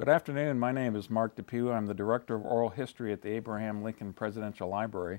Good afternoon. My name is Mark DePue. I'm the Director of Oral History at the Abraham Lincoln Presidential Library.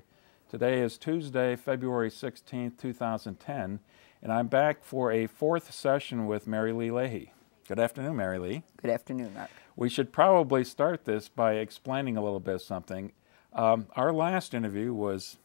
Today is Tuesday, February 16, 2010, and I'm back for a fourth session with Mary Lee Leahy. Good afternoon, Mary Lee. Good afternoon, Mark. We should probably start this by explaining a little bit something. Um, our last interview was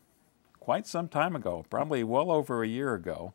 quite some time ago, probably well over a year ago,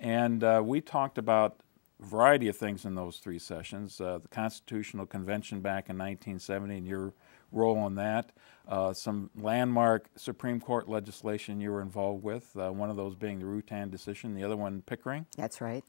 and uh, we talked about variety of things in those three sessions. Uh, the Constitutional Convention back in 1970 and your role in that. Uh, some landmark Supreme Court legislation you were involved with, uh, one of those being the Rutan decision, the other one Pickering. That's right.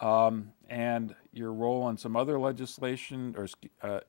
Um, and your role in some other legislation, or uh,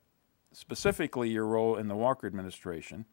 specifically your role in the Walker administration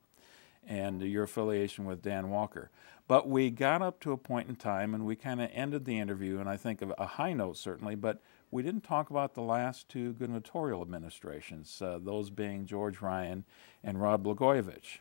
and your affiliation with Dan Walker. But we got up to a point in time and we kind of ended the interview, and I think of a high note certainly, but we didn't talk about the last two gubernatorial administrations, uh, those being George Ryan and Rod Blagojevich.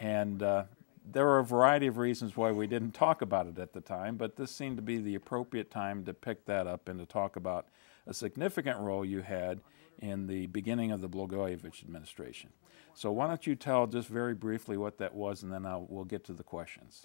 And uh, there were a variety of reasons why we didn't talk about it at the time, but this seemed to be the appropriate time to pick that up and to talk about a significant role you had in the beginning of the Blagojevich administration. So why don't you tell just very briefly what that was, and then I'll, we'll get to the questions.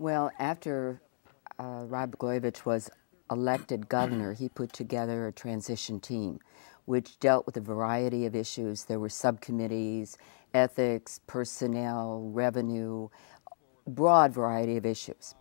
Well, after uh, Rod Blagojevich was elected governor, he put together a transition team which dealt with a variety of issues. There were subcommittees, ethics, personnel, revenue, broad variety of issues.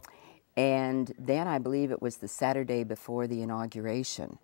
And then I believe it was the Saturday before the inauguration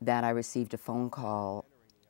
that I received a phone call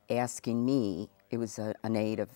asking me, it was a, an aide of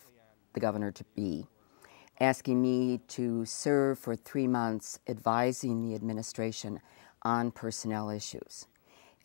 the governor to be, asking me to serve for three months advising the administration on personnel issues.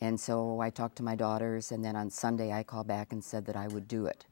And so I talked to my daughters, and then on Sunday I called back and said that I would do it.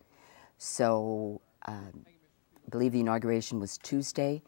So um, I believe the inauguration was Tuesday,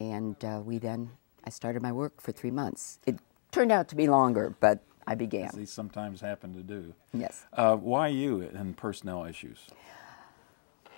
and uh, we then, I started my work for three months. It turned out to be longer, but I began. As these sometimes happen to do. Yes. Uh, why you in personnel issues?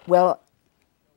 Well,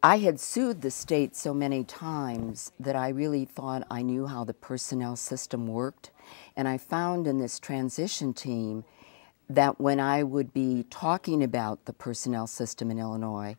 I had sued the state so many times that I really thought I knew how the personnel system worked. And I found in this transition team that when I would be talking about the personnel system in Illinois,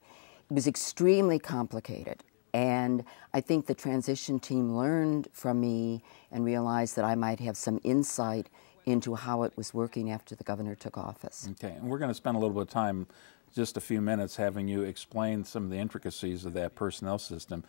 it was extremely complicated. And I think the transition team learned from me and realized that I might have some insight into how it was working after the governor took office. Okay, and we're going to spend a little bit of time just a few minutes having you explain some of the intricacies of that personnel system,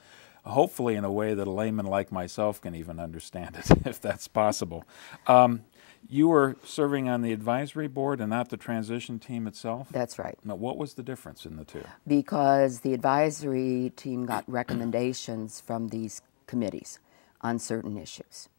hopefully in a way that a layman like myself can even understand it, if that's possible. Um, you were serving on the advisory board and not the transition team itself? That's right. Now, what was the difference in the two? Because the advisory team got recommendations from these committees on certain issues.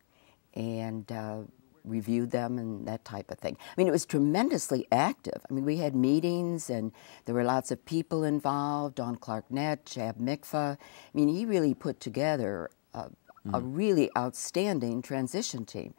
And uh, reviewed them and that type of thing. I mean, it was tremendously active. I mean, we had meetings and there were lots of people involved. Dawn Clark Netsch, Ab Mikva. I mean, he really put together a, mm. a really outstanding transition team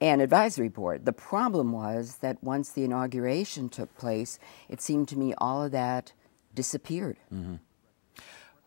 and advisory board. The problem was that once the inauguration took place, it seemed to me all of that disappeared. Mm -hmm.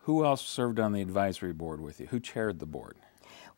Who else served on the advisory board with you? Who chaired the board?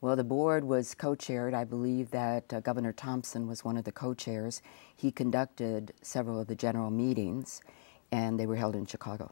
Well, the board was co-chaired. I believe that uh, Governor Thompson was one of the co-chairs. He conducted several of the general meetings, and they were held in Chicago.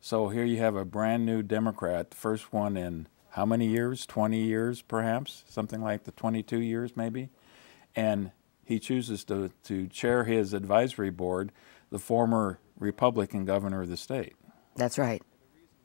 So here you have a brand new Democrat, first one in how many years? 20 years, perhaps? Something like the 22 years, maybe? And he chooses to, to chair his advisory board, the former Republican governor of the state. That's right.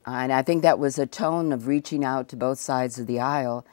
And I think that was a tone of reaching out to both sides of the aisle,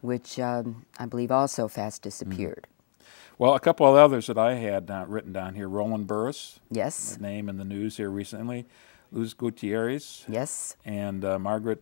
which um, I believe also fast disappeared. Mm. Well, a couple of others that I had uh, written down here Roland Burris. Yes. name in the news here recently. Luz Gutierrez. Yes. And uh, Margaret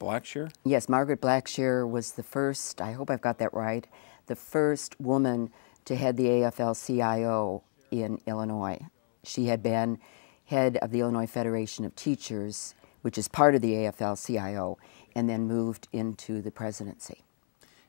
Blackshear. Yes, Margaret Blackshear was the first, I hope I've got that right, the first woman to head the AFL CIO in Illinois. She had been head of the Illinois Federation of Teachers which is part of the AFL-CIO, and then moved into the presidency.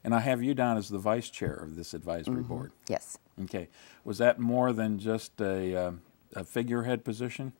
And I have you down as the vice chair of this advisory mm -hmm. board. Yes. Okay. Was that more than just a, uh, a figurehead position?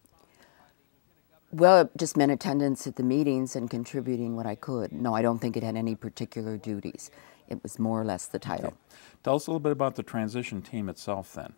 Well, it just meant attendance at the meetings and contributing what I could. No, I don't think it had any particular duties. It was more or less the title. Okay. Tell us a little bit about the transition team itself then.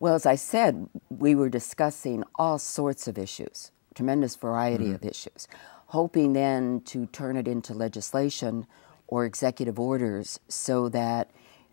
Well, as I said, we were discussing all sorts of issues, tremendous variety of issues, hoping then to turn it into legislation or executive orders so that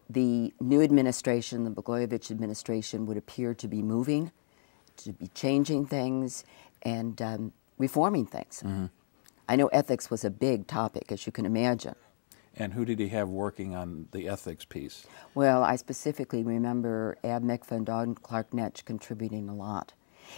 the new administration, the Blagojevich administration, would appear to be moving, to be changing things, and um, reforming things. I know ethics was a big topic, as you can imagine. And who did he have working on the ethics piece? Well, I specifically remember Ab Mikva and Dawn Clark Netsch contributing a lot.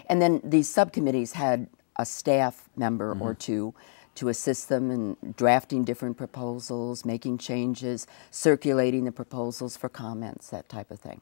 And then these subcommittees had a staff member or two to assist them in drafting different proposals, making changes, circulating the proposals for comments, that type of thing.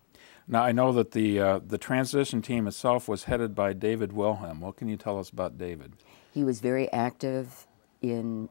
Now, I know that the, uh, the transition team itself was headed by David Wilhelm. What can you tell us about David? He was very active in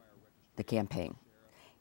the campaign.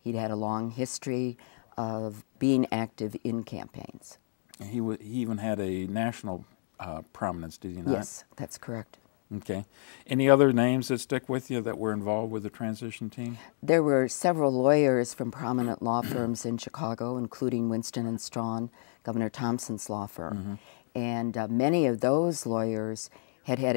He'd had a long history of being active in campaigns. He, he even had a national uh, prominence, did he not? Yes, that's correct. Okay. Any other names that stick with you that were involved with the transition team? There were several lawyers from prominent law firms in Chicago, including Winston and Strawn, Governor Thompson's law firm. And uh, many of those lawyers had had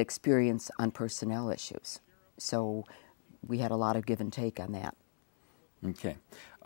experience on personnel issues. So we had a lot of give and take on that. Okay.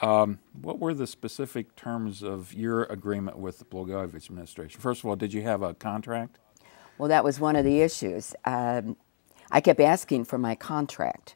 Um, what were the specific terms of your agreement with the Blagojevich administration? First of all, did you have a contract? Well, that was one of the issues. Um, I kept asking for my contract.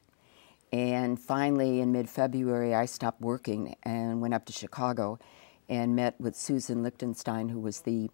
And finally, in mid February, I stopped working and went up to Chicago and met with Susan Lichtenstein, who was the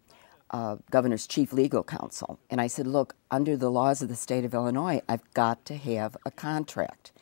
uh, governor's chief legal counsel. And I said, Look, under the laws of the state of Illinois, I've got to have a contract.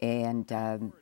And um,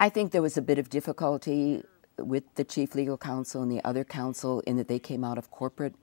I think there was a bit of difficulty with the chief legal counsel and the other counsel in that they came out of corporate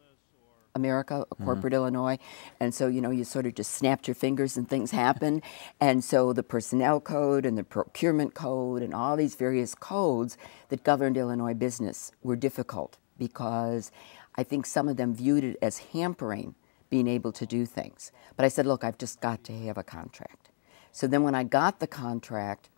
America, uh, mm-hmm. corporate Illinois. And so, you know, you sort of just snapped your fingers and things happened. And so the personnel code and the procurement code and all these various codes that governed Illinois business were difficult because I think some of them viewed it as hampering being able to do things. But I said, look, I've just got to have a contract. So then when I got the contract,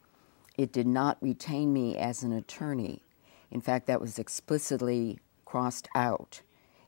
it did not retain me as an attorney. In fact, that was explicitly crossed out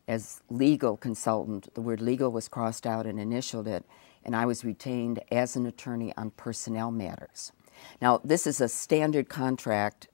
as legal consultant. The word legal was crossed out and initialed it, and I was retained as an attorney on personnel matters. Now, this is a standard contract.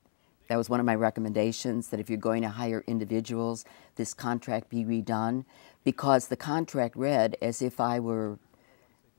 That was one of my recommendations that if you're going to hire individuals, this contract be redone because the contract read as if I were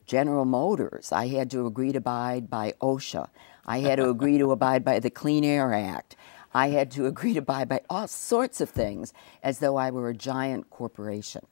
General Motors. I had to agree to abide by OSHA. I had to agree to abide by the Clean Air Act. I had to agree to abide by all sorts of things as though I were a giant corporation.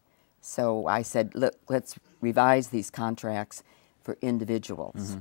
So I said, look, let's revise these contracts for individuals. Mm-hmm.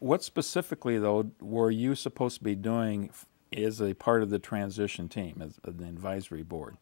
What specifically, though, were you supposed to be doing as a part of the transition team, as an advisory board?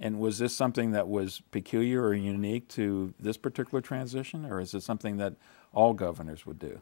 And was this something that was peculiar or unique to this particular transition, or is it something that all governors would do?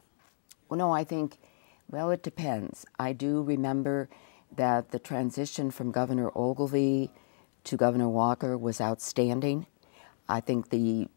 Well, no, I think, well, it depends. I do remember that the transition from Governor Ogilvie to Governor Walker was outstanding. I think the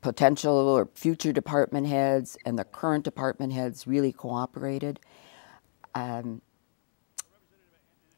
potential or future department heads and the current department heads really cooperated. Um,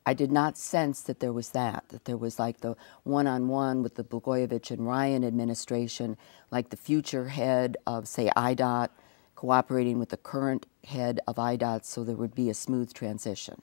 I did not sense that there was that, that there was like the one on one with the Blagojevich and Ryan administration, like the future head of, say, IDOT cooperating with the current head of IDOT so there would be a smooth transition.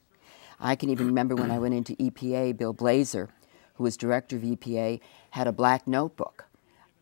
I can even remember when I went into EPA, Bill Blaser, who was director of EPA, had a black notebook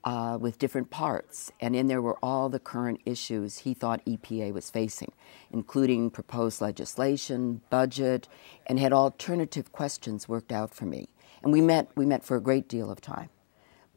uh, with different parts, and in there were all the current issues he thought EPA was facing, including proposed legislation, budget, and had alternative questions worked out for me. And we met, we met for a great deal of time.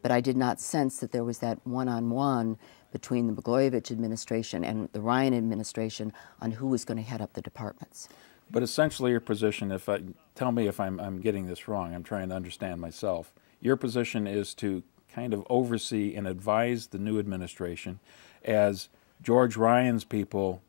But I did not sense that there was that one on one between the Blagojevich administration and the Ryan administration on who was going to head up the departments. But essentially, your position, if I tell me if I'm, I'm getting this wrong, I'm trying to understand myself. Your position is to kind of oversee and advise the new administration as George Ryan's people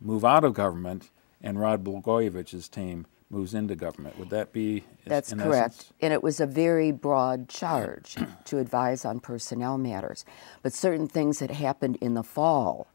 move out of government and Rod Blagojevich's team moves into government. Would that be? That's correct. essence? And it was a very broad charge to advise on personnel matters. But certain things that happened in the fall,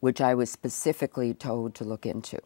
which I was specifically told to look into.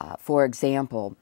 Uh, for example,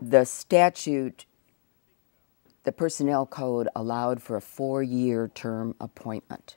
the statute the personnel code allowed for a four year term appointment.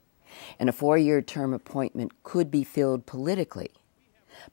And a four year term appointment could be filled politically.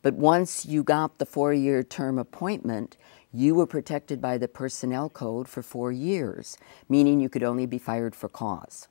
But once you got the four year term appointment, you were protected by the personnel code for four years, meaning you could only be fired for cause.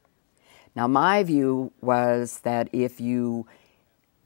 Now, my view was that if you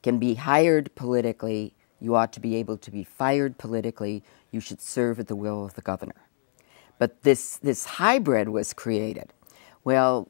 can be hired politically, you ought to be able to be fired politically. You should serve at the will of the governor. But this, this hybrid was created. Well,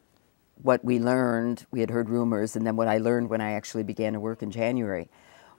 what we learned, we had heard rumors, and then what I learned when I actually began to work in January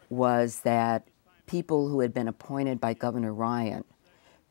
was that people who had been appointed by Governor Ryan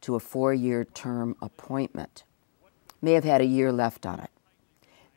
to a four year term appointment may have had a year left on it.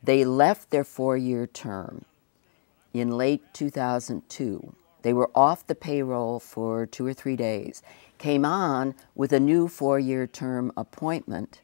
They left their four year term in late 2002. They were off the payroll for two or three days, came on with a new four year term appointment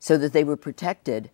so that they were protected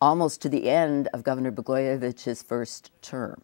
almost to the end of Governor Blagojevich's first term.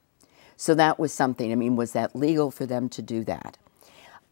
So that was something. I mean, was that legal for them to do that?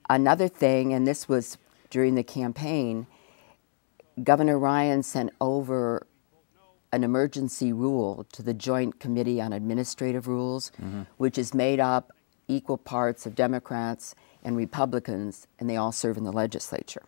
Another thing, and this was during the campaign, Governor Ryan sent over an emergency rule to the Joint Committee on Administrative Rules, mm-hmm. which is made up equal parts of Democrats and Republicans, and they all serve in the legislature.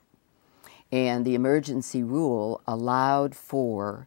And the emergency rule allowed for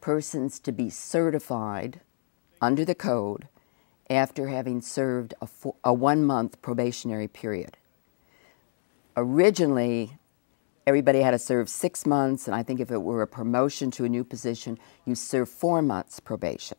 persons to be certified under the code after having served a, a one month probationary period. Originally, everybody had to serve six months, and I think if it were a promotion to a new position, you serve four months probation.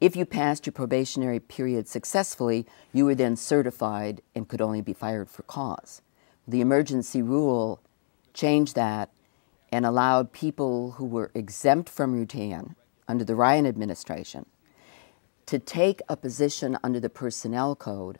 If you passed your probationary period successfully, you were then certified and could only be fired for cause. The emergency rule changed that and allowed people who were exempt from Rutan under the Ryan administration to take a position under the personnel code,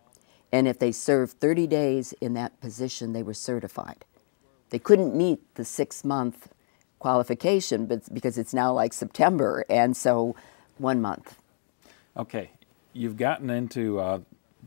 and if they served 30 days in that position, they were certified. They couldn't meet the six month qualification but because it's now like September, and so one month. Okay, you've gotten into uh,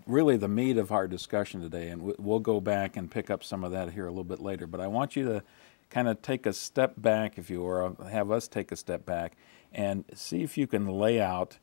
really the meat of our discussion today, and we'll go back and pick up some of that here a little bit later. But I want you to kind of take a step back, if you will, have us take a step back and see if you can lay out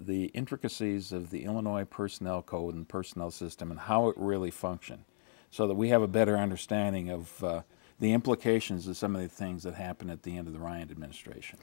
the intricacies of the Illinois Personnel Code and personnel system and how it really functions so that we have a better understanding of uh, the implications of some of the things that happened at the end of the Ryan administration.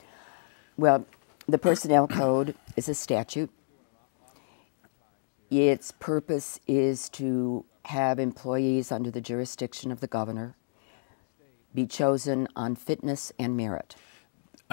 Well, the Personnel Code is a statute. Its purpose is to have employees under the jurisdiction of the governor be chosen on fitness and merit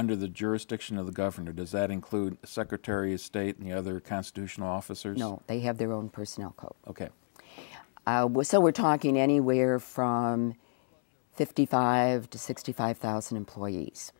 under the jurisdiction of the governor, does that include Secretary of State and the other constitutional officers? No, they have their own personnel code. Okay. Uh, so we're talking anywhere from 55 to 65,000 employees.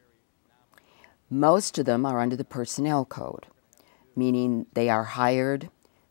Most of them are under the personnel code, meaning they are hired,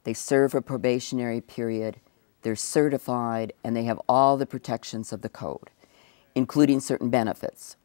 they serve a probationary period, they're certified, and they have all the protections of the code, including certain benefits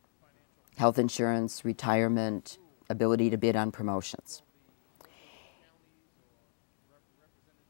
health insurance, retirement, ability to bid on promotions.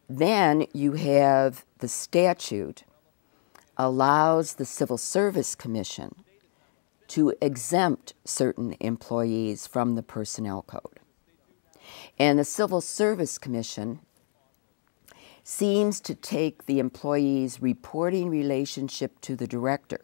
Then you have the statute allows the Civil Service Commission to exempt certain employees from the personnel code. And the Civil Service Commission seems to take the employee's reporting relationship to the director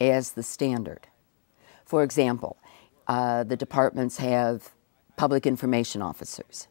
as the standard. For example, uh, the departments have public information officers.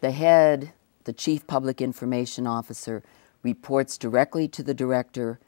The head, the chief public information officer, reports directly to the director,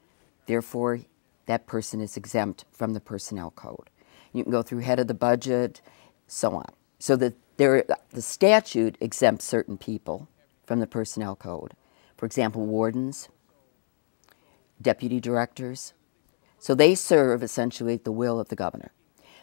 therefore, that person is exempt from the personnel code. You can go through head of the budget, so on. So that there, the statute exempts certain people from the personnel code. For example, wardens, deputy directors. So they serve essentially at the will of the governor.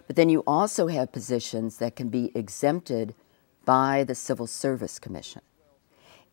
But then you also have positions that can be exempted by the Civil Service Commission.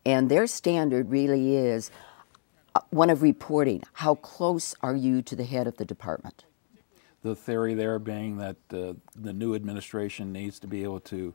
And their standard really is uh, one of reporting. How close are you to the head of the department? The theory there being that uh, the new administration needs to be able to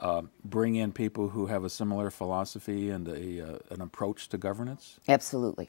uh, bring in people who have a similar philosophy and a, uh, an approach to governance? Absolutely.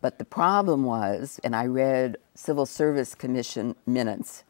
But the problem was, and I read Civil Service Commission minutes,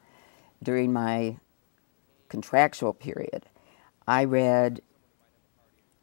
during my contractual period, I read,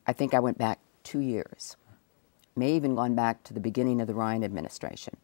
I think I went back two years, may even gone back to the beginning of the Ryan administration.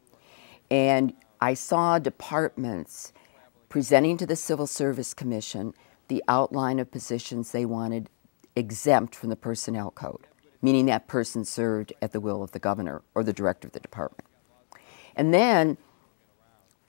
And I saw departments presenting to the Civil Service Commission the outline of positions they wanted exempt from the personnel code, meaning that person served at the will of the governor or the director of the department. And then,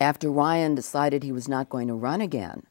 after Ryan decided he was not going to run again,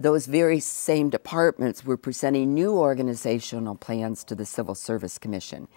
those very same departments were presenting new organizational plans to the Civil Service Commission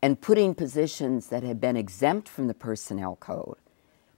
and putting positions that had been exempt from the personnel code,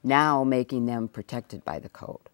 now making them protected by the code.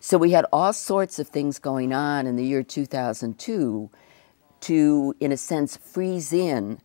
So we had all sorts of things going on in the year 2002 to, in a sense, freeze in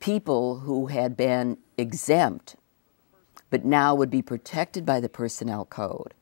people who had been exempt but now would be protected by the personnel code.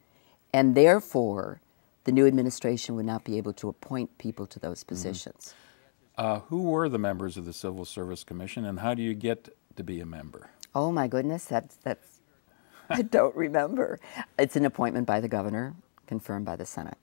And therefore, the new administration would not be able to appoint people to those mm-hmm. positions. Mm-hmm. Uh, who were the members of the Civil Service Commission, and how do you get to be a member? Oh my goodness, that's that's I don't remember. It's an appointment by the governor, confirmed by the Senate.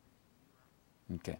Okay,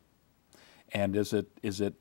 and is it is it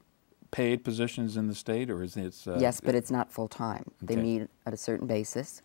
paid positions in the state, or is it? Uh, yes, but it's not full time. Okay. They meet at a certain basis.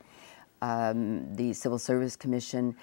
Um, the Civil Service Commission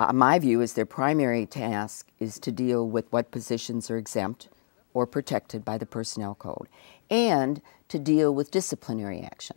uh, my view is their primary task is to deal with what positions are exempt or protected by the personnel code and to deal with disciplinary action.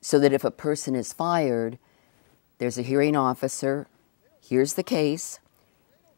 So that if a person is fired, there's a hearing officer, here's the case,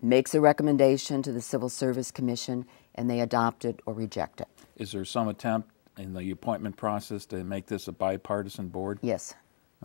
makes a recommendation to the Civil Service Commission, and they adopt it or reject it. Is there some attempt in the appointment process to make this a bipartisan board? Yes.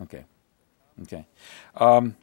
Okay. Okay. Um,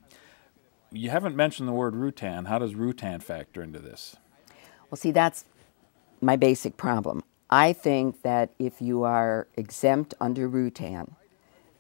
you haven't mentioned the word Rutan. How does Rutan factor into this? Well, see, that's my basic problem. I think that if you are exempt under Rutan,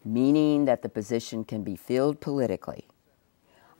meaning that the position can be filled politically,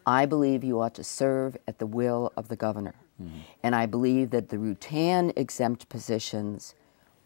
I believe you ought to serve at the will of the governor. Mm-hmm. And I believe that the Rutan exempt positions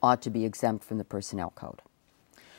ought to be exempt from the personnel code.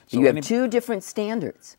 So you have two different standards.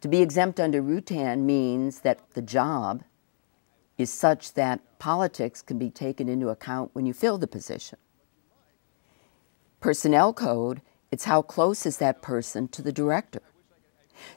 To be exempt under Rutan means that the job is such that politics can be taken into account when you fill the position. Personnel code, it's how close is that person to the director.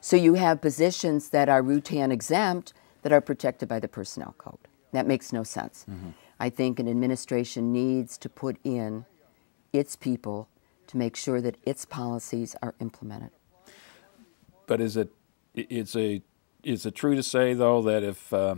So you have positions that are Rutan exempt that are protected by the personnel code. That makes no sense. Mm-hmm. I think an administration needs to put in its people to make sure that its policies are implemented. But is it it's a is it true to say though that if uh,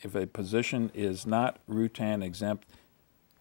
if a position is not Rutan exempt,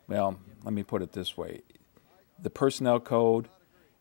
well, let me put it this way: the personnel code,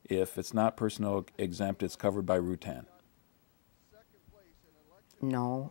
if it's not personnel exempt, it's covered by Rutan. No.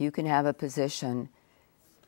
You can have a position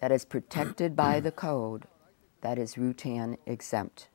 that is protected by the code that is Rutan exempt,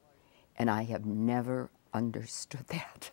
and I have never understood that.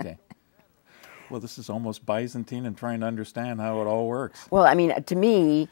Okay. Well, this is almost Byzantine and trying to understand how it all works. Well, I mean, to me,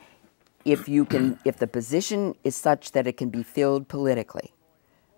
if you can, if the position is such that it can be filled politically,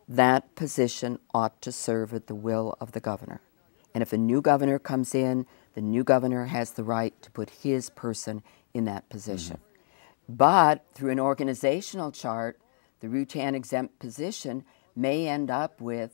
that position ought to serve at the will of the governor. And if a new governor comes in, the new governor has the right to put his person in that position. Mm-hmm. But through an organizational chart, the Rutan exempt position may end up with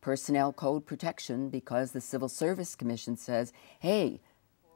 personnel code protection because the Civil Service Commission says, hey,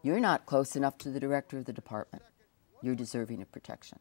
you're not close enough to the director of the department. You're deserving of protection.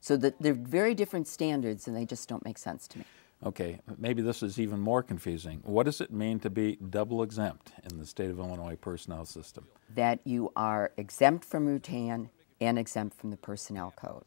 So the, they're very different standards and they just don't make sense to me. Okay, maybe this is even more confusing. What does it mean to be double exempt in the state of Illinois personnel system? That you are exempt from Rutan and exempt from the personnel code,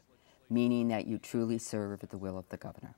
meaning that you truly serve at the will of the governor.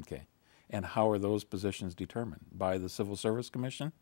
Okay. And how are those positions determined? By the Civil Service Commission?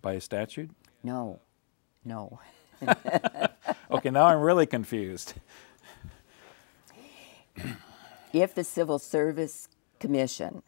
By a statute? No, no. okay, now I'm really confused. if the Civil Service Commission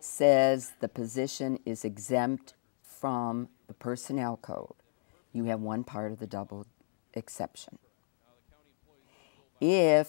says the position is exempt from the personnel code, you have one part of the double exception. If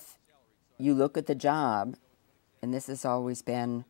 you look at the job, and this has always been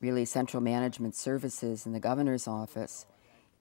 really central management services in the governor's office,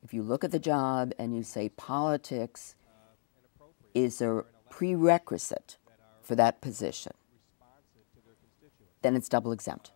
if you look at the job and you say politics is a prerequisite for that position, then it's double exempt.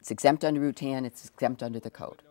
It's exempt under Rutan, it's exempt under the code.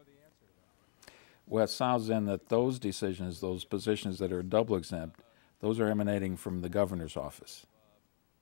Well, it sounds then that those decisions, those positions that are double exempt, those are emanating from the governor's office.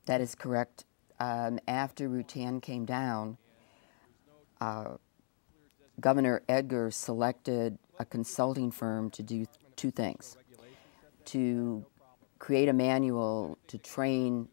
That is correct. Um, after Rutan came down, uh, Governor Edgar selected a consulting firm to do two things to create a manual to train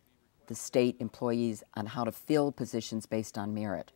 the state employees on how to fill positions based on merit,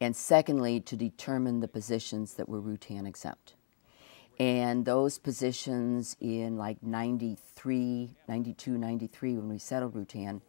and secondly, to determine the positions that were Rutan exempt. And those positions in like 93, 92, 93, when we settled Rutan,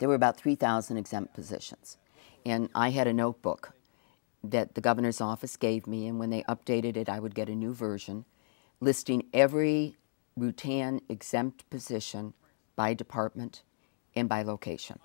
there were about 3,000 exempt positions. And I had a notebook that the governor's office gave me, and when they updated it, I would get a new version listing every Rutan exempt position by department and by location.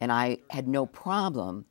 And I had no problem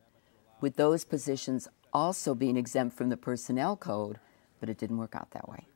with those positions also being exempt from the personnel code, but it didn't work out that way.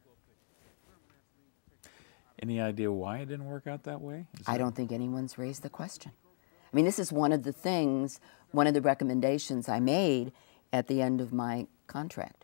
Any idea why it didn't work out that way? Is I that- don't think anyone's raised the question. I mean, this is one of the things, one of the recommendations I made at the end of my contract.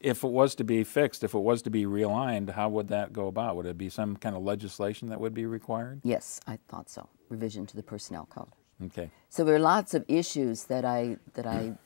If it was to be fixed, if it was to be realigned, how would that go about? Would it be some kind of legislation that would be required? Yes, I thought so. Revision to the personnel code. Okay. So there are lots of issues that I that I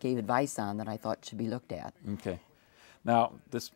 gave advice on that I thought should be looked at. Okay. Now, this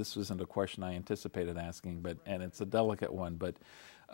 this isn't a question I anticipated asking, but and it's a delicate one. But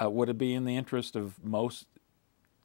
uh, would it be in the interest of most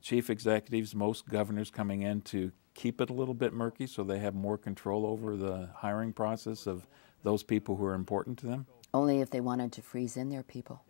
chief executives, most governors coming in to keep it a little bit murky so they have more control over the hiring process of those people who are important to them? Only if they wanted to freeze in their people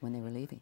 when they were leaving.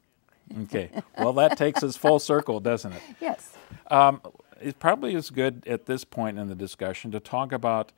Okay. well, that takes us full circle, doesn't it? Yes. Um, it probably is good at this point in the discussion to talk about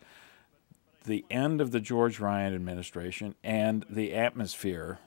the end of the George Ryan administration and the atmosphere,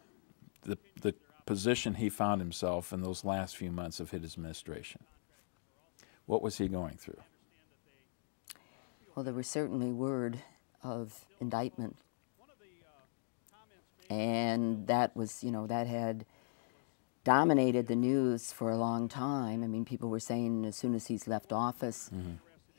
the, the position he found himself in those last few months of his administration. What was he going through? Well, there was certainly word of indictment. And that was, you know, that had dominated the news for a long time. I mean, people were saying as soon as he's left office, mm-hmm.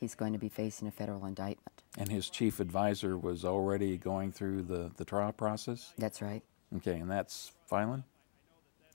He's going to be facing a federal indictment. And his chief advisor was already going through the, the trial process? That's right. Okay, and that's Filan?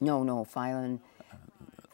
No, no, Filan,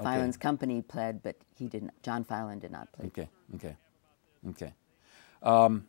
Okay. Filan's company pled, but he didn't. John Filan did not plead. Okay, okay, okay. Um,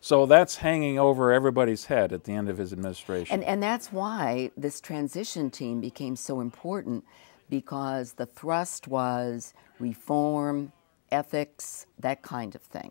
so that's hanging over everybody's head at the end of his administration. And, and that's why this transition team became so important because the thrust was reform, ethics, that kind of thing.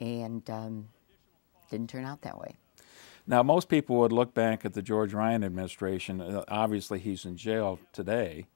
And um, didn't turn out that way. Now, most people would look back at the George Ryan administration. Uh, obviously, he's in jail today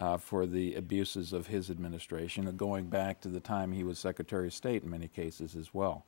uh, for the abuses of his administration, uh, going back to the time he was Secretary of State in many cases as well.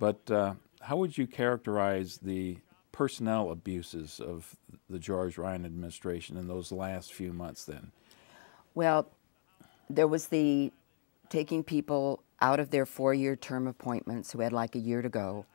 But uh, how would you characterize the personnel abuses of the George Ryan administration in those last few months then? Well, there was the taking people out of their four year term appointments who had like a year to go,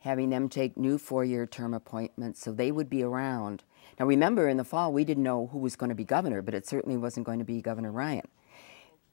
having them take new four year term appointments so they would be around. Now, remember, in the fall, we didn't know who was going to be governor, but it certainly wasn't going to be Governor Ryan.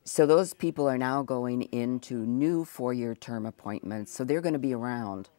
So those people are now going into new four year term appointments, so they're going to be around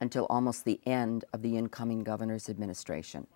until almost the end of the incoming governor's administration.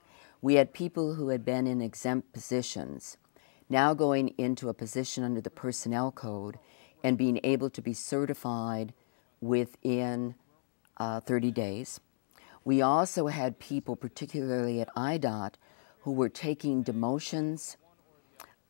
We had people who had been in exempt positions now going into a position under the personnel code and being able to be certified within uh, 30 days. We also had people, particularly at IDOT, who were taking demotions,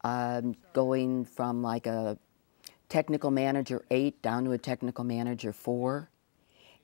um, going from like a technical manager eight down to a technical manager four.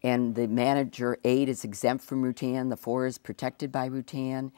And the manager eight is exempt from Rutan, the four is protected by Rutan,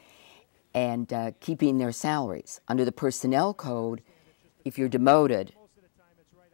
and uh, keeping their salaries. Under the personnel code, if you're demoted,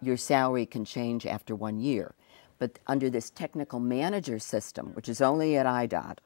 your salary can change after one year. But under this technical manager system, which is only at IDOT,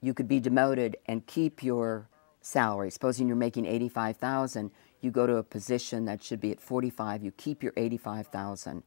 you could be demoted and keep your salary. Supposing you're making 85,000, you go to a position that should be at 45, you keep your 85,000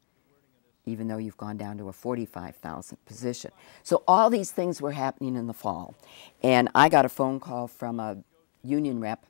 even though you've gone down to a 45,000 position. So all these things were happening in the fall. And I got a phone call from a union rep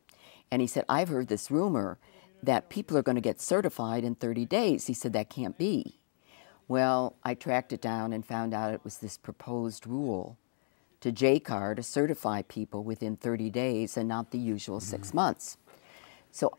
and he said, "I've heard this rumor that people are going to get certified in 30 days. He said that can't be. Well, I tracked it down and found out it was this proposed rule to JCAR to certify people within 30 days and not the usual six mm-hmm. months. So,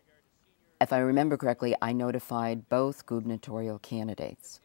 if I remember correctly, I notified both gubernatorial candidates,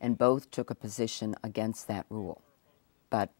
and both took a position against that rule. But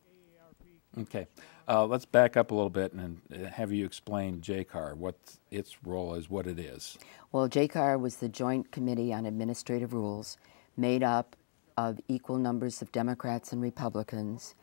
Okay. Uh, let's back up a little bit and uh, have you explain JCAR, what its role is, what it is. Well, JCAR was the Joint Committee on Administrative Rules, made up of equal numbers of Democrats and Republicans.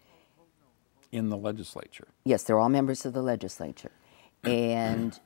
In the legislature. Yes, they're all members of the legislature. And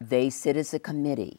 they sit as a committee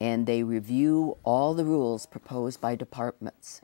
and they review all the rules proposed by departments.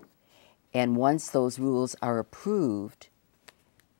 And once those rules are approved,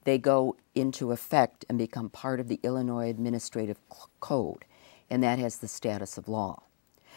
they go into effect and become part of the Illinois Administrative Code, and that has the status of law.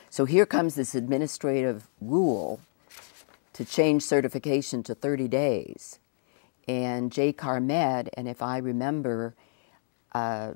So here comes this administrative rule to change certification to 30 days. And JCAR met, and if I remember, uh,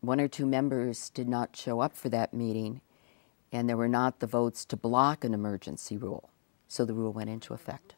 one or two members did not show up for that meeting, and there were not the votes to block an emergency rule. So the rule went into effect.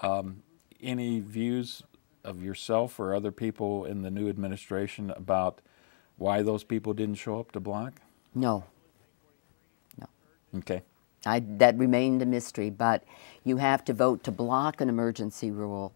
Um, any views of yourself or other people in the new administration about why those people didn't show up to block? No. No. Okay. I, that remained a mystery, but you have to vote to block an emergency rule,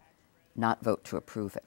not vote to approve it.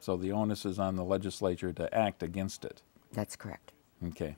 So the onus is on the legislature to act against it. That's correct. Okay.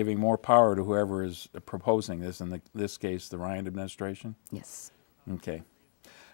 Giving more power to whoever is proposing this, in the, this case, the Ryan administration? Yes. Okay.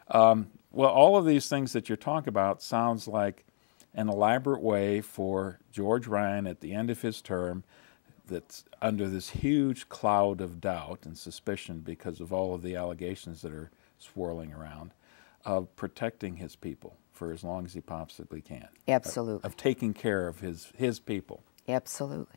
Um, well, all of these things that you're talking about sounds like an elaborate way for George Ryan at the end of his term that's under this huge cloud of doubt and suspicion because of all of the allegations that are swirling around of protecting his people for as long as he possibly can. Absolutely. Of, of taking care of his, his people. Absolutely.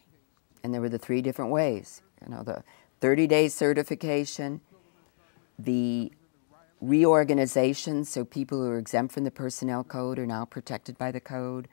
And there were the three different ways. You know, the 30 day certification, the reorganization, so people who are exempt from the personnel code are now protected by the code,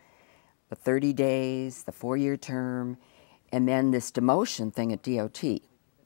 the 30 days, the four year term, and then this demotion thing at DOT.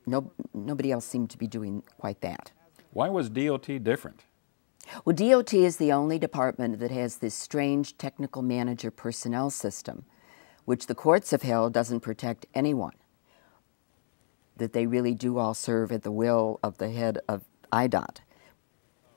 No, nobody else seemed to be doing quite that. Why was DOT different? Well, DOT is the only department that has this strange technical manager personnel system, which the courts have held doesn't protect anyone. That they really do all serve at the will of the head of IDOT.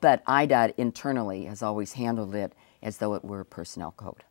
But IDOT internally has always handled it as though it were a personnel code.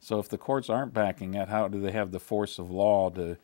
So if the courts aren't backing it, how do they have the force of law to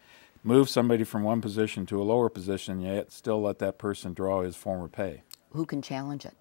move somebody from one position to a lower position, yet still let that person draw his former pay? Who can challenge it?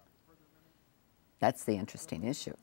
That's the interesting issue.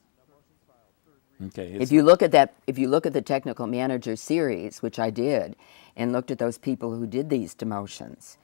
Okay. If you look at that, if you look at the technical manager series, which I did, and looked at those people who did these demotions,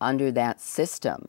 under that system,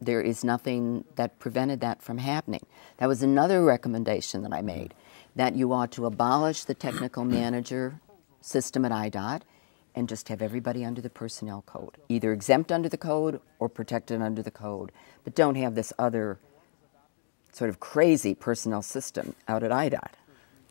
there is nothing that prevented that from happening. That was another recommendation that I made that you ought to abolish the technical manager system at IDOT and just have everybody under the personnel code, either exempt under the code or protected under the code, but don't have this other sort of crazy personnel system out at IDOT.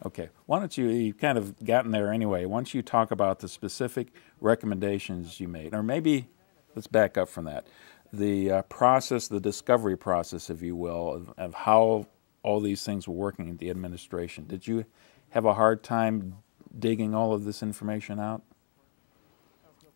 Okay. Why don't you, you've kind of gotten there anyway. Once you talk about the specific recommendations you made, or maybe let's back up from that the uh, process, the discovery process, if you will, of, of, how all these things were working in the administration. Did you have a hard time digging all of this information out?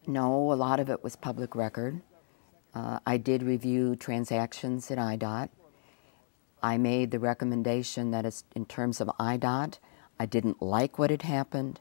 No, a lot of it was public record. Uh, I did review transactions at IDOT. I made the recommendation that in terms of IDOT, I didn't like what had happened,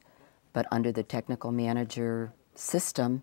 but under the technical manager system,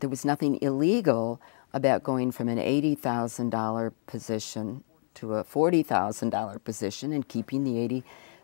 there was nothing illegal about going from an $80,000 position to a $40,000 position and keeping the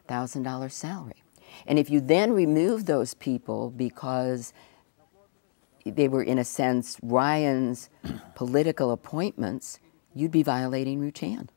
$80,000 salary. And if you then remove those people because they were, in a sense, Ryan's political appointments, you'd be violating Rutan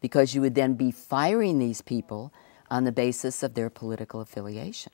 because you would then be firing these people on the basis of their political affiliation.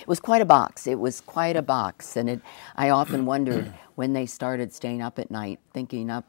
It was quite a box. It was quite a box. And it, I often wondered when they started staying up at night, thinking up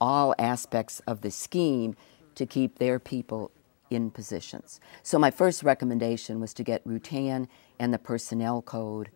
all aspects of the scheme to keep their people in positions. So my first recommendation was to get Rutan and the personnel code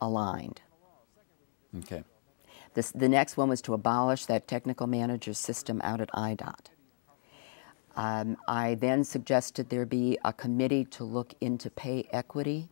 aligned. Okay. This, the next one was to abolish that technical manager system out at IDOT. Um, I then suggested there be a committee to look into pay equity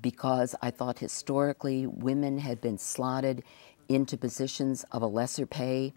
because I thought historically women had been slotted into positions of a lesser pay.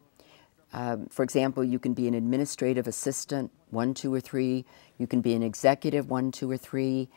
Um, for example, you can be an administrative assistant, one, two, or three. You can be an executive, one, two, or three.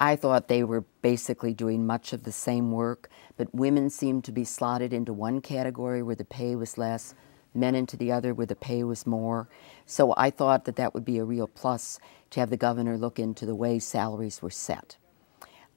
I thought they were basically doing much of the same work, but women seemed to be slotted into one category where the pay was less, men into the other where the pay was more. So I thought that that would be a real plus to have the governor look into the way salaries were set.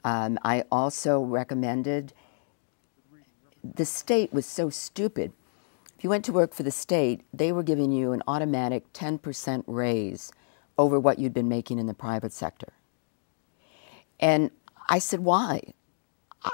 Um, I also recommended the state was so stupid. If you went to work for the state, they were giving you an automatic 10% raise over what you'd been making in the private sector. And I said, why?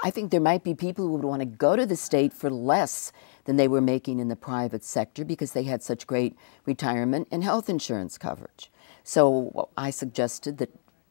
I think there might be people who would want to go to the state for less than they were making in the private sector because they had such great retirement and health insurance coverage. So I suggested that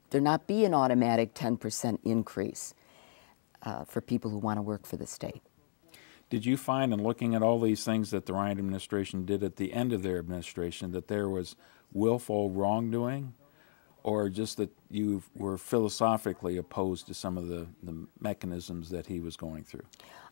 there not be an automatic 10% increase uh, for people who want to work for the state. Did you find in looking at all these things that the Ryan administration did at the end of their administration that there was willful wrongdoing? Or just that you were philosophically opposed to some of the, the mechanisms that he was going through?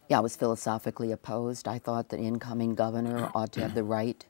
Yeah, I was philosophically opposed. I thought the incoming governor ought to have the right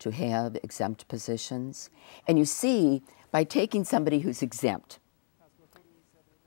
to have exempt positions. And you see, by taking somebody who's exempt,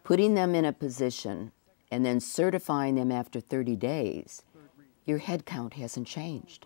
putting them in a position, and then certifying them after 30 days, your head count hasn't changed.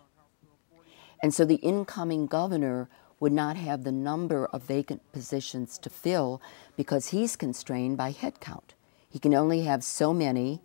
And so the incoming governor would not have the number of vacant positions to fill because he's constrained by headcount. He can only have so many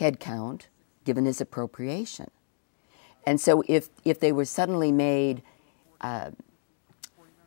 headcount given his appropriation. And so if, if they were suddenly made uh,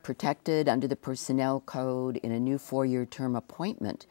protected under the personnel code in a new four year term appointment,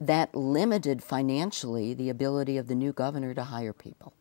that limited financially the ability of the new governor to hire people.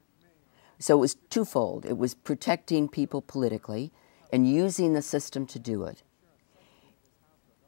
So it was twofold it was protecting people politically and using the system to do it.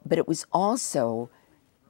But it was also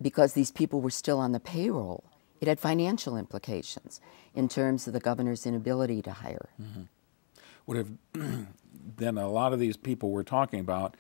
because these people were still on the payroll, it had financial implications in terms of the governor's inability to hire. Mm-hmm. Would have then a lot of these people we're talking about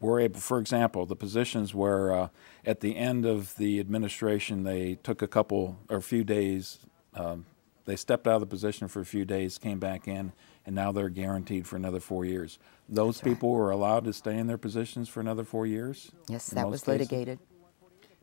were able, for example, the positions where uh, at the end of the administration they took a couple or a few days, um, they stepped out of the position for a few days, came back in, and now they're guaranteed for another four years. Those That's people right. were allowed to stay in their positions for another four years? Yes, that was cases? litigated.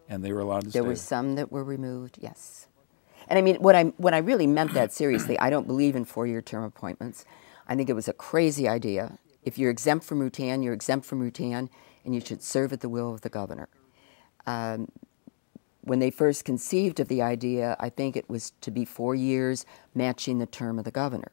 And they were allowed to there stay? There were some that were removed, yes. And I mean, what I, what I really meant that seriously, I don't believe in four year term appointments. I think it was a crazy idea. If you're exempt from Rutan, you're exempt from Rutan, and you should serve at the will of the governor. Um, when they first conceived of the idea, I think it was to be four years, matching the term of the governor.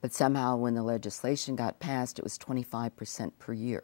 But somehow, when the legislation got passed, it was 25% per year.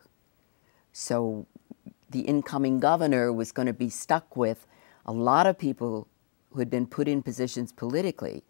So the incoming governor was going to be stuck with a lot of people who had been put in positions politically,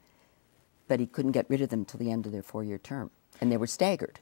but he couldn't get rid of them till the end of their four year term. And they were staggered.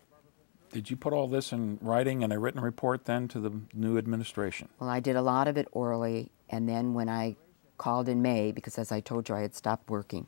Did you put all this in writing in a written report then to the new administration? Well, I did a lot of it orally, and then when I called in May, because as I told you, I had stopped working,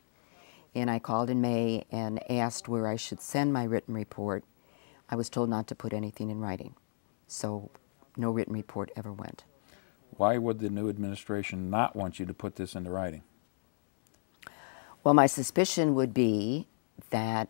and I called in May and asked where I should send my written report, I was told not to put anything in writing. So no written report ever went. Why would the new administration not want you to put this into writing? Well, my suspicion would be that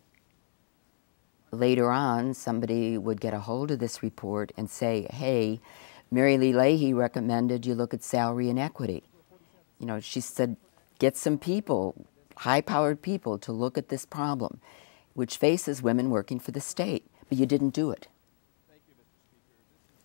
later on, somebody would get a hold of this report and say, hey, Mary Lee Leahy recommended you look at salary inequity. You know, she said, get some people, high powered people, to look at this problem, which faces women working for the state, but you didn't do it.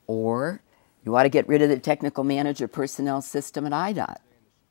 Or you ought to get rid of the technical manager personnel system at IDOT,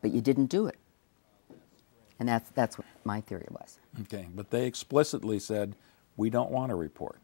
but you didn't do it. And that's, that's what my theory was. Okay, but they explicitly said we don't want a report.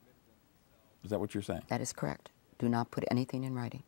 Is that what you're saying? That is correct. Do not put anything in writing.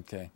Okay.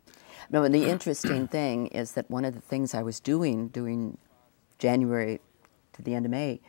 No, and the interesting thing is that one of the things I was doing during January to the end of May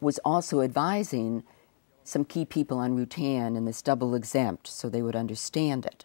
was also advising some key people on Rutan and this double exempt so they would understand it.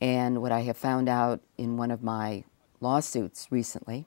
And what I have found out in one of my lawsuits recently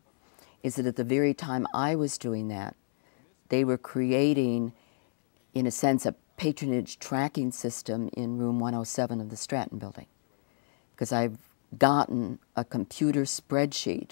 is that at the very time I was doing that, they were creating, in a sense, a patronage tracking system in room 107 of the Stratton building. Because I've gotten a computer spreadsheet,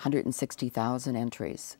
160,000 entries,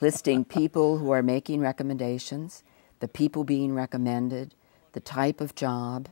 listing people who are making recommendations, the people being recommended, the type of job,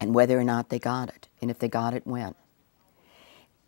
and whether or not they got it, and if they got it, when.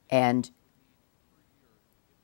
And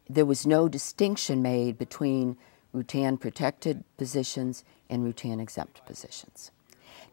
there was no distinction made between Rutan protected positions and Rutan exempt positions.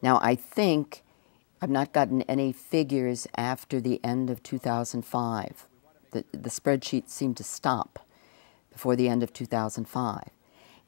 Now, I think I've not gotten any figures after the end of 2005. The, the spreadsheet seemed to stop before the end of 2005.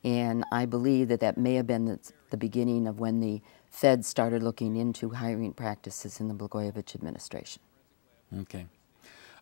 And I believe that that may have been the, the beginning of when the Fed started looking into hiring practices in the Blagojevich administration. Okay.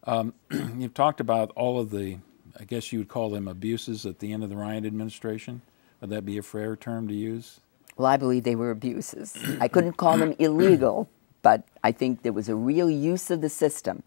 Um, you've talked about all of the, I guess you would call them abuses at the end of the Ryan administration. Would that be a fair term to use? Well, I believe they were abuses. I couldn't call them illegal, but I think there was a real use of the system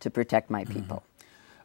to protect my people.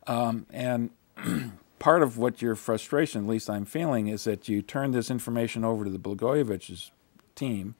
Um, and part of what your frustration, at least I'm feeling, is that you turned this information over to the Blagojevich's team,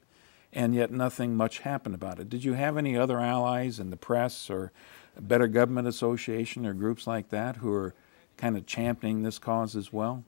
and yet nothing much happened about it. Did you have any other allies in the press or a Better Government Association or groups like that who are kind of championing this cause as well?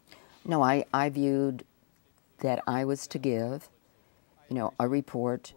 No, I, I viewed that I was to give, you know, a report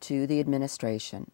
to the administration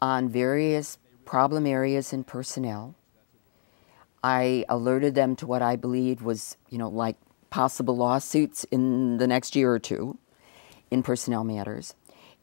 on various problem areas in personnel. I alerted them to what I believed was, you know, like possible lawsuits in the next year or two in personnel matters.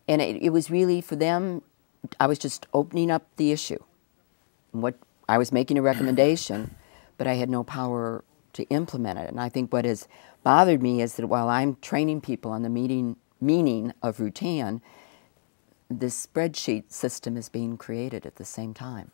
And it, it was really for them, I was just opening up the issue. What I was making a recommendation, but I had no power to implement it. And I think what has bothered me is that while I'm training people on the meeting, meaning of Rutan, this spreadsheet system is being created at the same time.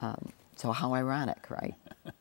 Um, so how ironic, right?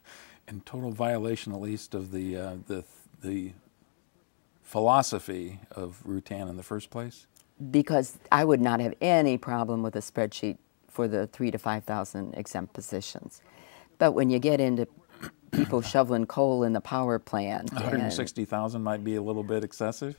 In total violation, at least, of the uh, the the philosophy of Rutan in the first place. Because I would not have any problem with a spreadsheet for the three to five thousand exempt positions, but when you get into people shoveling coal in the power plant, one hundred sixty thousand might be a little bit excessive.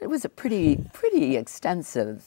It was a pretty pretty extensive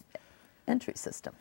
entry system.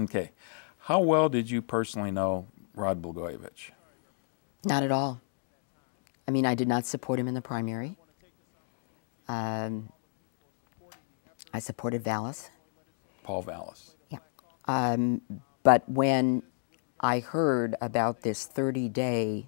Okay. How well did you personally know Rod Blagojevich? Not at all. I mean, I did not support him in the primary. Um, I supported Vallas. Paul Vallas. Yeah. Um, but when I heard about this 30 day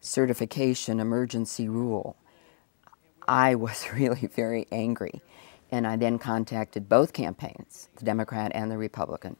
certification emergency rule, I was really very angry. And I then contacted both campaigns, the Democrat and the Republican,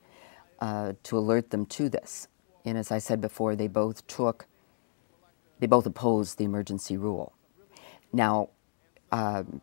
uh, to alert them to this. And as I said before, they both took, they both opposed the emergency rule. Now, um,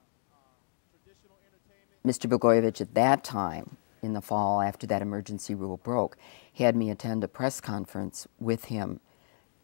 Mr. Blagojevich at that time, in the fall after that emergency rule broke, had me attend a press conference with him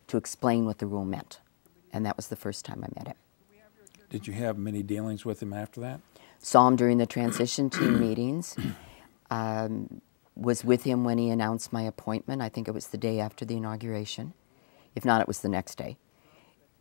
to explain what the rule meant. And that was the first time I met him. Did you have many dealings with him after that? Saw him during the transition team meetings, um, was with him when he announced my appointment. I think it was the day after the inauguration. If not, it was the next day.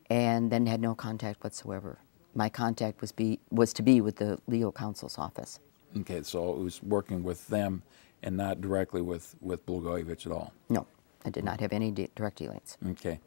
And then had no contact whatsoever. My contact was, be, was to be with the legal counsel's office. Okay, so it was working with them and not directly with, with Blagojevich at all? No, I did not have any direct dealings. Okay.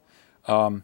Um,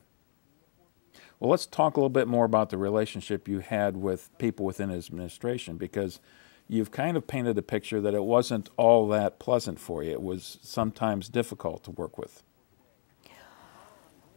well, let's talk a little bit more about the relationship you had with people within his administration because you've kind of painted a picture that it wasn't all that pleasant for you. It was sometimes difficult to work with.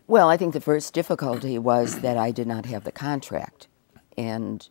Well, I think the first difficulty was that I did not have the contract. And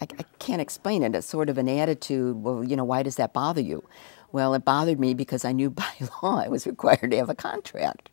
I, I, can't explain it. It's sort of an attitude, well, you know, why does that bother you? Well, it bothered me because I knew by law I was required to have a contract.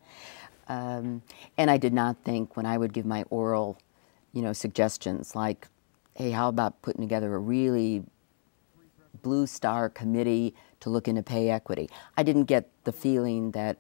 Um, and I did not think when I would give my oral, you know, suggestions like, hey, how about putting together a really blue star committee to look into pay equity? I didn't get the feeling that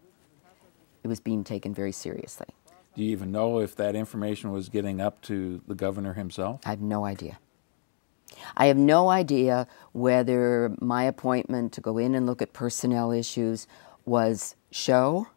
it was being taken very seriously. Do you even know if that information was getting up to the governor himself? I have no idea. I have no idea whether my appointment to go in and look at personnel issues was show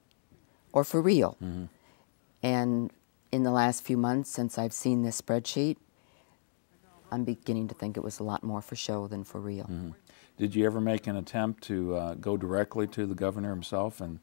or for real. And in the last few months, since I've seen this spreadsheet, I'm beginning to think it was a lot more for show than for real. Did you ever make an attempt to uh, go directly to the governor himself and,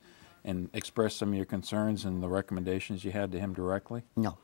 and express some of your concerns and the recommendations you had to him directly? No,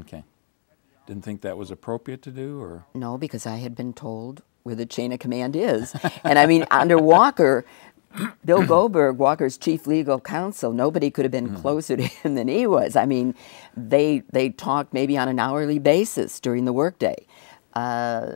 Okay. Didn't think that was appropriate to do, or no, because I had been told where the chain of command is. and I mean, under Walker, Bill Goldberg, Walker's chief legal counsel, nobody could have been closer to him than he was. I mean, they they talked maybe on an hourly basis during the workday. Uh,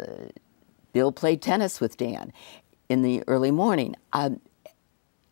Bill played tennis with Dan in the early morning. Um,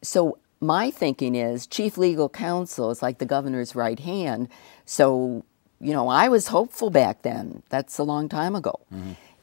so my thinking is chief legal counsel is like the governor's right hand. So, you know, I was hopeful back then. That's a long time ago.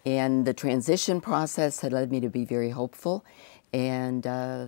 And the transition process had led me to be very hopeful. And uh,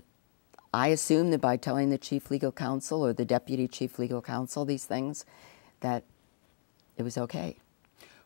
I assumed that by telling the chief legal counsel or the deputy chief legal counsel these things, that it was okay.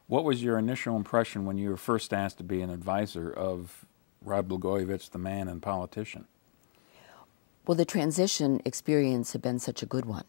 what was your initial impression when you were first asked to be an advisor of Rod Blagojevich, the man and politician? Well, the transition experience had been such a good one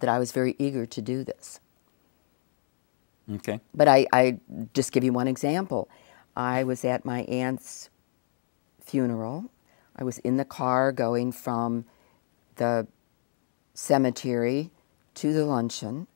that I was very eager to do this. Okay. But I, I just give you one example. I was at my aunt's funeral. I was in the car going from the cemetery to the luncheon,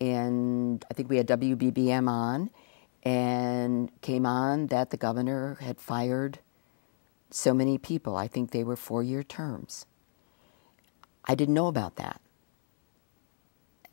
and I think we had WBBM on, and came on that the governor had fired so many people. I think they were four year terms. I didn't know about that.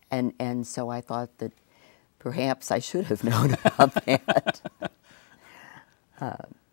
And, and so I thought that perhaps I should have known about that. Uh,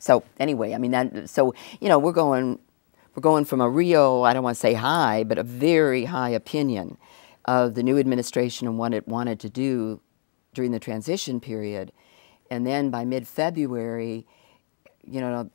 so anyway, I mean that. So you know, we're going, we're going from a real, I don't want to say high, but a very high opinion of the new administration and what it wanted to do during the transition period, and then by mid-February, you know,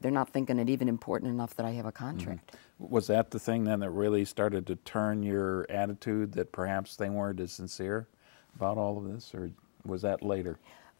they're not thinking it even important enough that I have a mm-hmm. contract. Was that the thing then that really started to turn your attitude that perhaps they weren't as sincere about all of this, or was that later?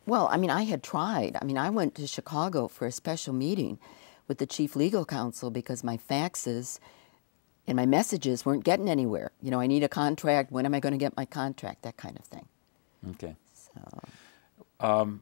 Well, I mean, I had tried. I mean, I went to Chicago for a special meeting with the chief legal counsel because my faxes and my messages weren't getting anywhere. You know, I need a contract. When am I going to get my contract? That kind of thing. Okay. So, Um,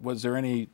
was there any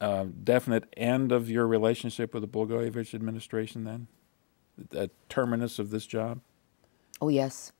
uh, definite end of your relationship with the Blagojevich administration then? The terminus of this job? oh, yes.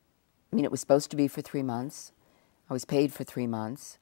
I mean, it was supposed to be for three months. I was paid for three months.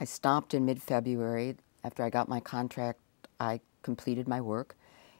I stopped in mid February. After I got my contract, I completed my work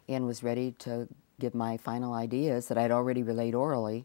and was ready to give my final ideas that I'd already relayed orally,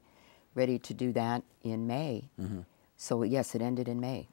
ready to do that in May. Mm-hmm. So, yes, it ended in May.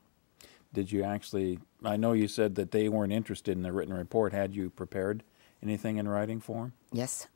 Did you actually? I know you said that they weren't interested in the written report. Had you prepared anything in writing for them? Yes,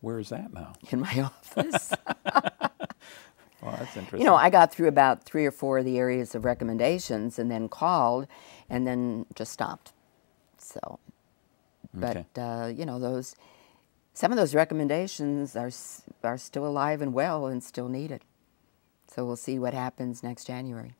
Where is that now? in my office. Well, that's interesting. you know, I got through about three or four of the areas of recommendations and then called and then just stopped. So, but, Okay. uh, you know, those, some of those recommendations are, are still alive and well and still needed. So we'll see what happens next January.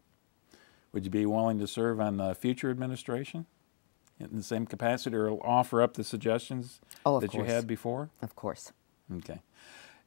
Would you be willing to serve on the future administration in the same capacity, or offer up the suggestions Oh, that you had before? Of course. Okay.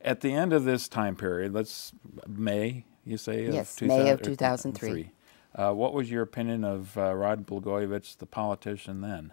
At the end of this time period, let's May, you say of Yes, May of 2000 2003. Uh, what was your opinion of uh, Rod Blagojevich, the politician then?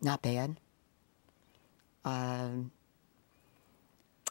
Not bad. Um,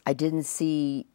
I didn't see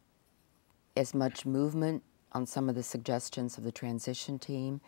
as much movement on some of the suggestions of the transition team,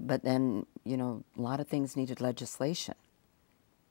but then, you know, a lot of things needed legislation.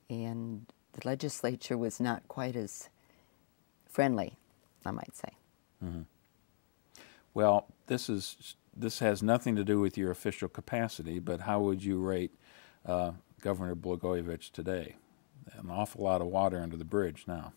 And the legislature was not quite as friendly, I might say. Well, this is this has nothing to do with your official capacity, but how would you rate uh, Governor Blagojevich today? An awful lot of water under the bridge now.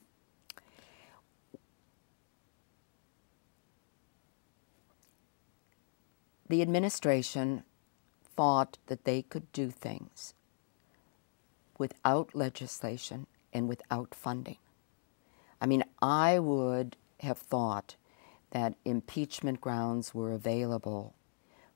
the administration thought that they could do things without legislation and without funding. I mean, I would have thought that impeachment grounds were available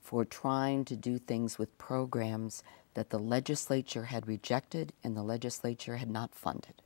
for trying to do things with programs that the legislature had rejected and the legislature had not funded.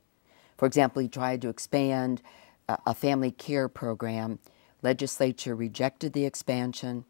For example, he tried to expand a, a family care program. Legislature rejected the expansion.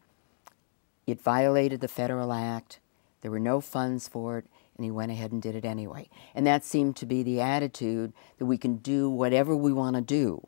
It violated the federal act. There were no funds for it, and he went ahead and did it anyway. And that seemed to be the attitude that we can do whatever we want to do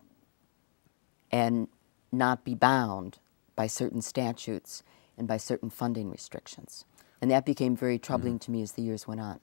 and not be bound by certain statutes and by certain funding restrictions. And that became very troubling mm-hmm. to me as the years went on.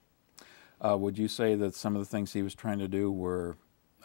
Uh, would you say that some of the things he was trying to do were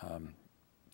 um,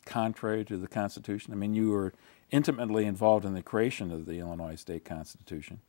contrary to the Constitution? I mean, you were intimately involved in the creation of the Illinois State Constitution.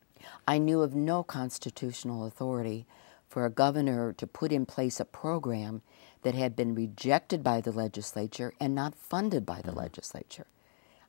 I knew of no constitutional authority for a governor to put in place a program that had been rejected by the legislature and not funded by the mm-hmm. legislature.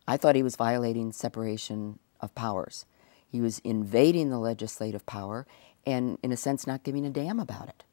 I thought he was violating separation of powers. He was invading the legislative power and, in a sense, not giving a damn about it.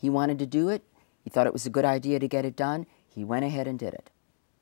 He wanted to do it. He thought it was a good idea to get it done. He went ahead and did it,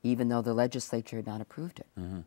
even though the legislature had not approved it. Mm-hmm.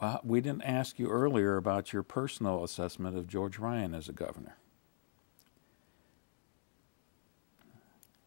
Well, we didn't ask you earlier about your personal assessment of George Ryan as a governor.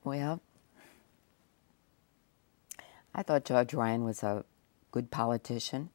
Well, I thought George Ryan was a good politician.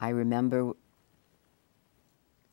I remember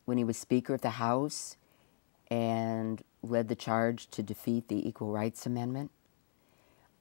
when he was Speaker of the House and led the charge to defeat the Equal Rights Amendment.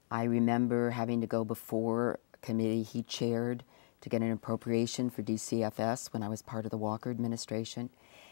I remember having to go before a committee he chaired to get an appropriation for DCFS when I was part of the Walker administration.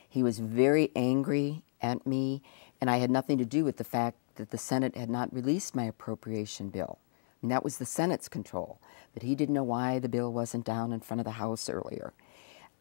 He was very angry at me, and I had nothing to do with the fact that the Senate had not released my appropriation bill. And that was the Senate's control, but he didn't know why the bill wasn't down in front of the House earlier.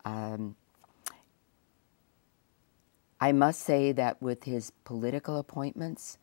Um, I must say that with his political appointments,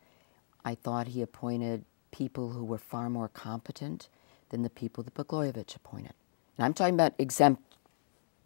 I thought he appointed people who were far more competent than the people that Blagojevich appointed. And I'm talking about exempt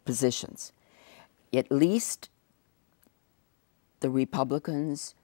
positions. At least the Republicans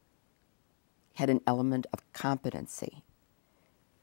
had an element of competency.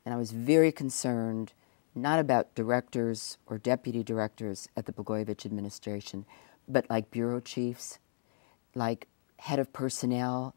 And I was very concerned not about directors or deputy directors at the Blagojevich administration, but like bureau chiefs, like head of personnel,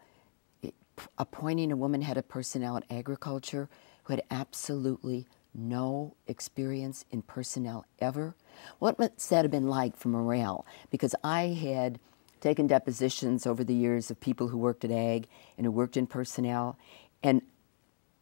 appointing a woman head of personnel at agriculture who had absolutely no experience in personnel ever. What must that have been like for morale? Because I had taken depositions over the years of people who worked at ag and who worked in personnel, and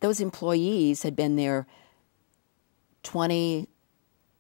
those employees had been there 20,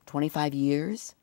25 years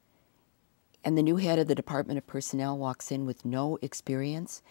and the new head of the Department of Personnel walks in with no experience,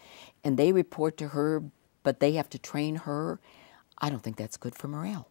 and they report to her, but they have to train her, I don't think that's good for morale.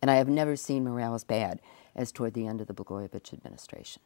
And I have never seen morale as bad as toward the end of the Blagojevich administration.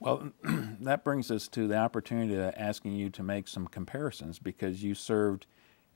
Well, that brings us to the opportunity of asking you to make some comparisons because you served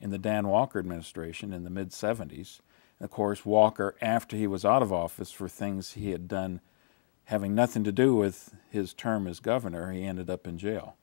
in the Dan Walker administration in the mid 70s. Of course, Walker, after he was out of office for things he had done having nothing to do with his term as governor, he ended up in jail.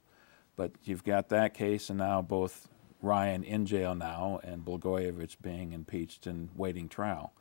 But you've got that case, and now both Ryan in jail now and Blagojevich being impeached and waiting trial.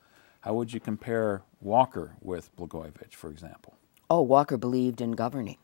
How would you compare Walker with Blagojevich, for example? Oh, Walker believed in governing.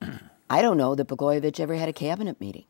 I don't know that Blagojevich ever had a cabinet meeting.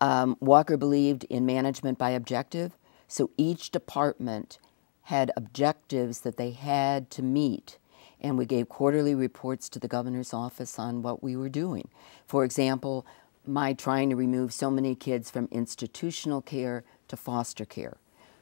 Um, Walker believed in management by objective, so each department had objectives that they had to meet and we gave quarterly reports to the governor's office on what we were doing. For example, my trying to remove so many kids from institutional care to foster care,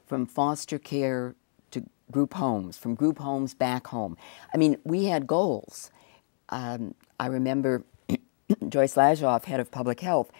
from foster care to group homes, from group homes back home. I mean, we had goals. Um, I remember Joyce Lashof, head of public health,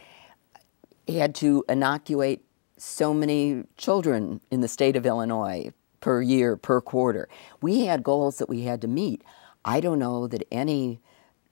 had to inoculate so many children in the state of Illinois per year, per quarter. We had goals that we had to meet. I don't know that any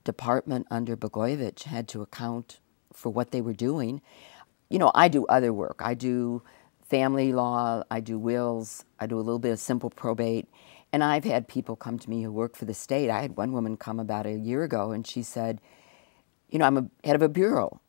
department under Blagojevich had to account for what they were doing. You know, I do other work. I do family law, I do wills, I do a little bit of simple probate. And I've had people come to me who work for the state. I had one woman come about a year ago and she said, You know, I'm a head of a bureau.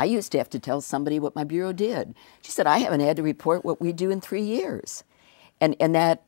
I used to have to tell somebody what my bureau did. She said, I haven't had to report what we do in three years and and that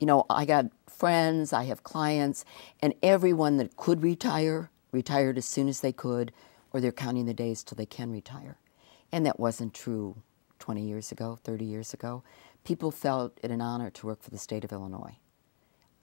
you know i got friends i have clients and everyone that could retire retired as soon as they could or they're counting the days till they can retire and that wasn't true 20 years ago, 30 years ago, people felt it an honor to work for the state of Illinois.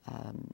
Um,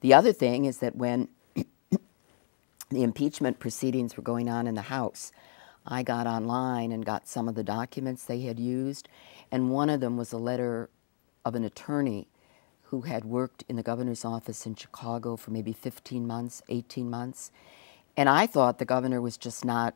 the other thing is that when the impeachment proceedings were going on in the House, I got online and got some of the documents they had used, and one of them was a letter of an attorney who had worked in the governor's office in Chicago for maybe 15 months, 18 months. And I thought the governor was just not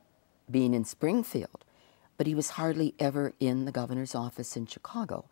being in Springfield, but he was hardly ever in the governor's office in Chicago,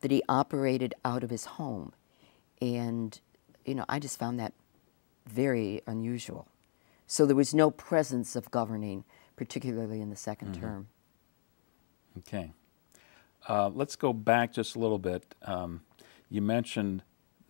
that he operated out of his home. And, you know, I just found that very unusual. So there was no presence of governing, particularly in the 2nd Mm-hmm. term. Okay. Uh, let's go back just a little bit. Um, you mentioned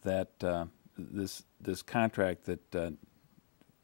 that uh, this this contract that uh,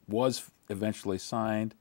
was eventually signed,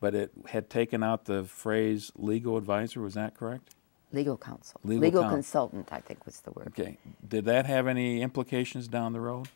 but it had taken out the phrase legal advisor. Was that correct? Legal counsel. Legal coun- consultant, I think was the word. Okay. Did that have any implications down the road?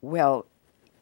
Well,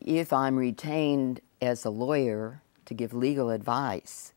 if I'm retained as a lawyer to give legal advice,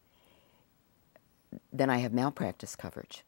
then I have malpractice coverage.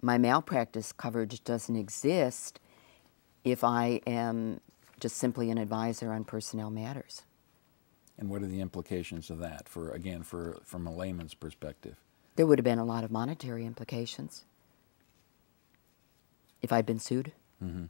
My malpractice coverage doesn't exist if I am just simply an advisor on personnel matters. And what are the implications of that for again for from a layman's perspective? There would have been a lot of monetary implications if I'd been sued. Mm-hmm.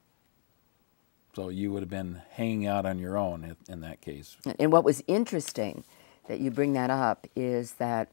So you would have been hanging out on your own in, that case. And what was interesting that you bring that up is that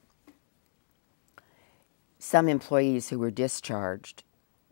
some employees who were discharged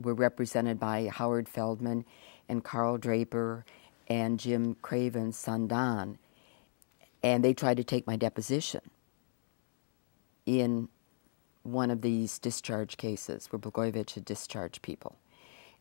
were represented by Howard Feldman and Carl Draper and Jim Craven's son Don, and they tried to take my deposition in one of these discharge cases where Blagojevich had discharged people.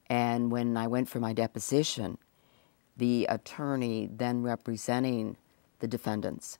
And when I went for my deposition, the attorney then representing the defendants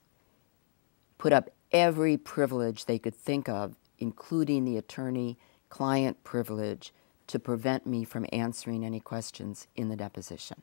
put up every privilege they could think of, including the attorney client privilege, to prevent me from answering any questions in the deposition.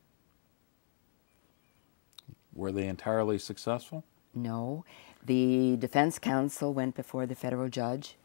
Were they entirely successful? No. The defense counsel went before the federal judge,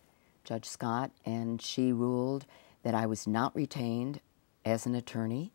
Judge Scott, and she ruled that I was not retained as an attorney,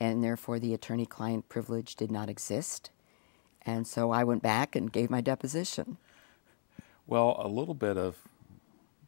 and therefore the attorney client privilege did not exist. And so I went back and gave my deposition. Well, a little bit of,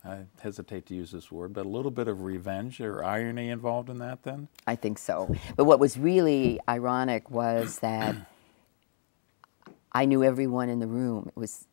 I hesitate to use this word, but a little bit of revenge or irony involved in that then? I think so. But what was really ironic was that I knew everyone in the room. It was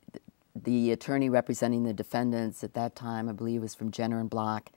the attorney representing the defendants at that time, I believe, was from Jenner and Block,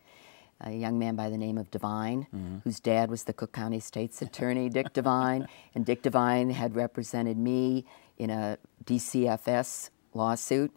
a young man by the name of Devine, whose dad was the Cook County State's attorney, Dick Devine. And Dick Devine had represented me in a DCFS lawsuit.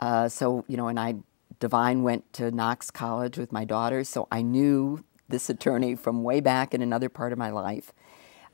Uh, so, you know, and I, Devine went to Knox College with my daughter, so I knew this attorney from way back in another part of my life.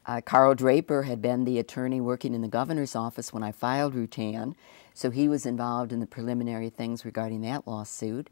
Uh, Carl Draper had been the attorney working in the governor's office when I filed Rutan, so he was involved in the preliminary things regarding that lawsuit.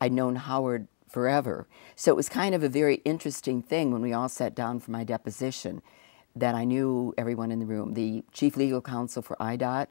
I'd known Howard forever. So it was kind of a very interesting thing when we all sat down for my deposition that I knew everyone in the room. The chief legal counsel for IDOT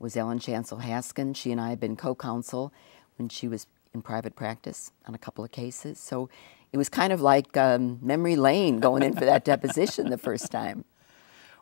was Ellen Chancel Haskin. She and I had been co counsel when she was in private practice on a couple of cases. So it was kind of like um, memory lane going in for that deposition the first time.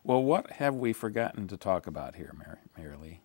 Well, what have we forgotten to talk about here, Mary, Mary Lee?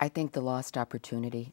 I think the lost opportunity.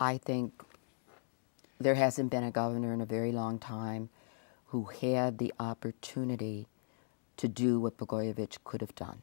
I think there hasn't been a governor in a very long time who had the opportunity to do what Blagojevich could have done.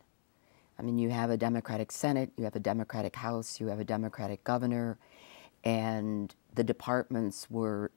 I mean, you have a Democratic Senate, you have a Democratic House, you have a Democratic governor, and the departments were,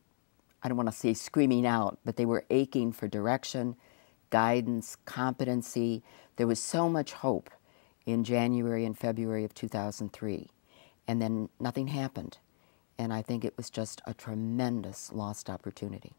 I don't want to say screaming out, but they were aching for direction, guidance, competency. There was so much hope in January and February of 2003, and then nothing happened. And I think it was just a tremendous lost opportunity.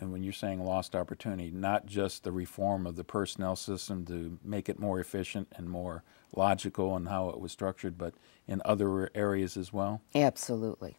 And when you're saying lost opportunity, not just the reform of the personnel system to make it more efficient and more logical and how it was structured, but in other areas as well? Absolutely.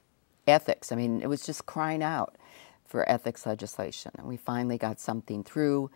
Ethics. I mean, it was just crying out for ethics legislation. And we finally got something through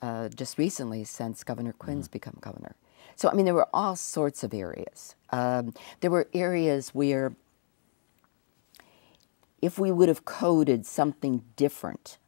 uh, just recently since Governor Quinn's become governor. So, I mean, there were all sorts of areas. Um, there were areas where if we would have coded something different,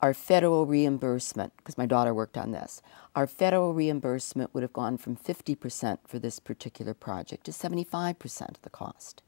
our federal reimbursement, because my daughter worked on this, our federal reimbursement would have gone from 50% for this particular project to 75% of the cost.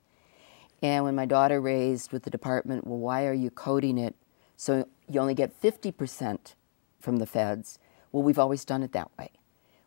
And when my daughter raised with the department, well, why are you coding it so you only get 50% from the feds? Well, we've always done it that way.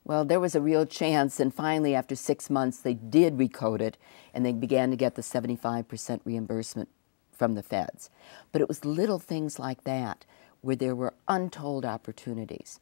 Well, there was a real chance, and finally, after six months, they did recode it and they began to get the 75% reimbursement from the feds. But it was little things like that where there were untold opportunities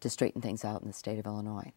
to straighten things out in the state of Illinois.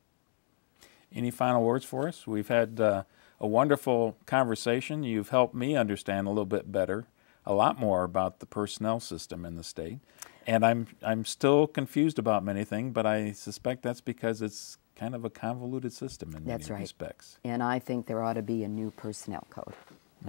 Any final words for us? We've had uh, a wonderful conversation. You've helped me understand a little bit better, a lot more about the personnel system in the state. And I'm, I'm still confused about many things, but I suspect that's because it's kind of a convoluted system in that's many right. respects. And I think there ought to be a new personnel code.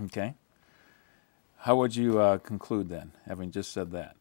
Okay. How would you uh, conclude then, having just said that?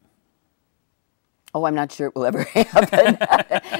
Oh, I'm not sure it will ever happen.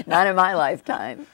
not in my lifetime.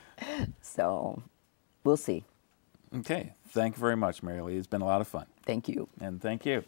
So we'll see. Okay. Thank you very much, Mary Lee. It's been a lot of fun. Thank you. And thank you.